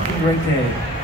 fucking great day.